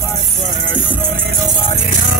You don't need nobody else.